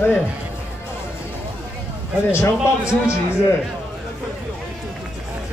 哎，快点，强棒出击是。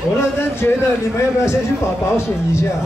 我认真觉得你们要不要先去保保险一下？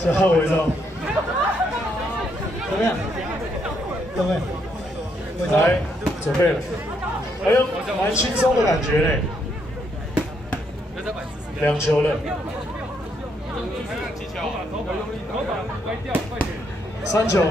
是浩伟中，怎么样？各位，来准备了，哎呦，蛮轻松的感觉嘞，两球了，三球，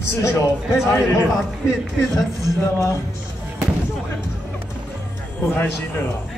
四球，可以把你头发，变变成直的吗？不开心的啦。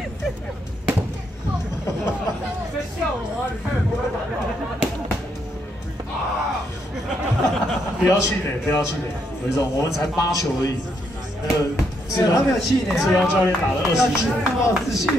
不要气馁，不要气馁，韦总，我们才八球而已。那个志对，他阳没有气馁，志阳教练打了二要十球，要有自信。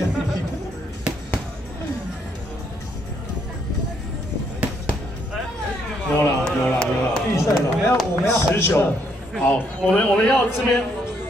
有了，有了，有了，预算我们要我们要红十球色。好，我们我们要这边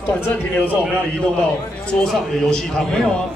短暂停留之后，我们要移动到桌上的游戏摊。没有啊。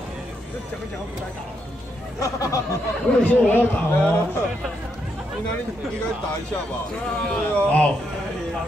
我有说我要打哦。应该应该打一下吧？对啊。好，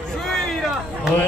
对呀。我们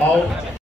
好。